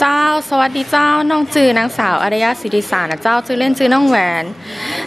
เจ้า สวัสดีเจ้า น้องจือนางสาวอารยะศิริสารนะเจ้าชื่อเล่นชื่อน้องแหวน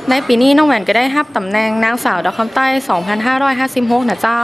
ในปีนี้น้องแหวนก็ได้รับตำแหน่งนางสาวดอกคำใต้ 2556 นะเจ้า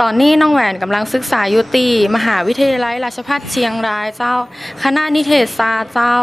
ตอนนี้น้องแหวนกำลังศึกษาอยู่ตีมหาวิทยาลัยราชภัฏเชียงรายเจ้า คณะนิเทศศาสตร์เจ้า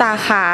สาขา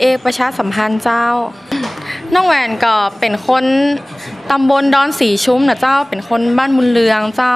เอกประชาสัมพันธ์เจ้า น้องแหวนก็เป็นคนตำบลดอนสีชุ้มนะเจ้า เป็นคนบ้านมุนเรืองเจ้า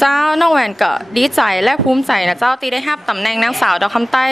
เจ้าน้องแหวนก็ดีใจและภูมิใจนะเจ้าตีได้รับตำแหน่งนางสาวดอกคำใต้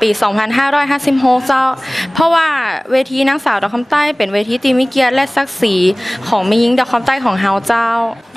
ปี 2556 เจ้า เพราะว่าเวทีนางสาวดอกคำใต้เป็นเวทีตีมิเกียรติและศักดิ์ศรีของม่หญิงดอกคำใต้ของเฮาเจ้า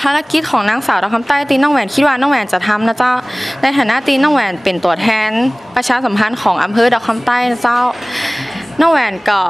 ภารกิจของนางสาวดอกคำใต้ตีน้องแหวนคิดว่าน้องแหวนจะทำนะเจ้า ในฐานะตีน้องแหวนเป็นตัวแทน ประชาสัมพันธ์ของอำเภอดอกคำใต้นะเจ้า น้องแหวนก็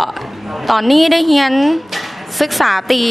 ตอนนี้ได้เรียนศึกษาตี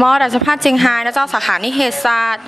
มอราชภัฏเชียงรายนะเจ้าสาขานิเทศศาสตร์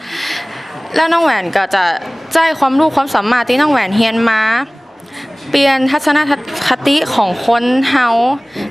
แล้วน้องแหวนก็จะใจายความรู้ความสามารถที่น้องแหวนเรียนมา เปลี่ยนทัศนคติของคนเฮา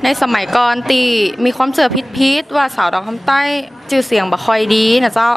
ในสมัยก่อนตีมีความเสื่อพิษว่าสาวดอกคำใต้จื่อเสียงบ่ค่อยดีนะเจ้า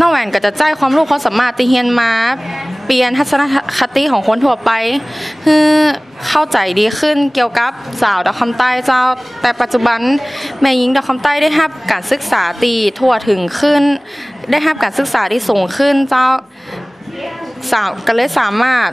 น้องแหวนก็จะใจายความรู้ความสามารถที่เฮียนมา เปลี่ยนทัศนคติของคนทั่วไปคือเข้าใจดีขึ้นเกี่ยวกับสาวดอกคำใต้เจ้า แต่ปัจจุบันแม่หญิงดอกคำใต้ได้รับการศึกษาตีทั่วถึงขึ้น ได้รับการศึกษาที่สูงขึ้นเจ้าสาวก็เลยสามารถ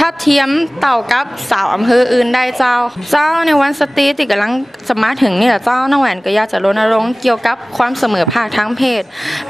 ถ้าเทียมเต่ากับสาวอำเภออื่นได้เจ้า เจ้าในวันสตรีติกำลังจะมาถึงนี่แหละเจ้าน้องแหวนก็อยากจะรณรงค์เกี่ยวกับความเสมอภาคทั้งเพศ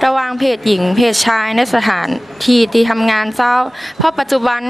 ระหว่างเพศหญิง เพศชายในสถานที่ที่ทำงานเจ้า เพราะปัจจุบัน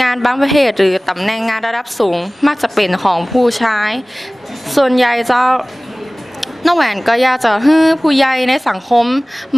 งานบางประเภทหรือตำแหน่งงานระดับสูงมักจะเป็นของผู้ชาย ส่วนใหญ่เจ้า น้องแหวนก็อยากจะให้ผู้ใหญ่ในสังคม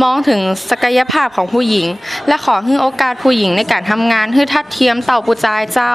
มองถึงศักยภาพของผู้หญิง และขอให้โอกาสผู้หญิงในการทำงานให้ทัดเทียมเต่าปูจายเจ้า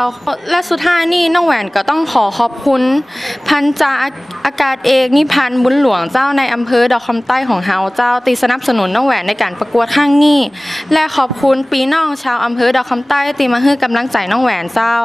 และสุดท้ายนี่น้องแหวนก็ต้องขอขอบคุณ พันจาอากาศเอกนิพันธ์บุญหลวงเจ้าในอำเภอดอกคำใต้ของเฮาเจ้า ตีสนับสนุนน้องแหวนในการประกวดข้างนี้ และขอบคุณปีน้องชาวอำเภอดอกคำใต้ตีมาให้กำลังใจน้องแหวนเจ้า